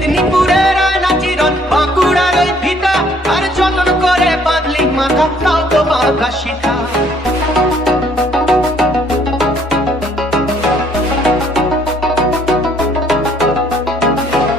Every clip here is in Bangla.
মেদিনীপুরের আয়না চিরন, বাঁকুড়ার ওই আর যতন করে বাঁধলি মাথা, তাও তো বাঁধা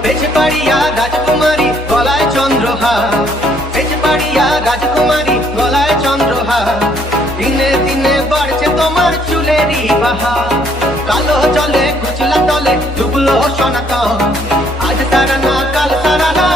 বেজবাড়িয়া রাজকুমারী, গলায় চন্দ্রহার। বেজবাড়িয়া রাজকুমারী, গলায় চন্দ্রহার। দিনে দিনে বাড়ছে তোমার চুলেরই বাহার। কালো জলে কুচলা তলে ডুবলো সনাতন আজ তারা না কাল তারা না।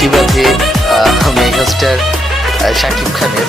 রাজশাহীর টিবাতে মেগাস্টার শাকিব খানের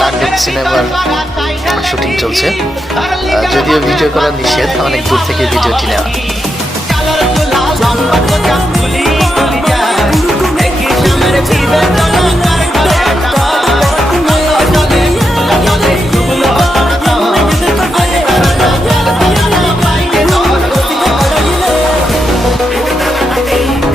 তাণ্ডব সিনেমার শুটিং চলছে যদিও ভিডিও করা নিষেধ অনেক দূর থেকে ভিডিওটি নেওয়া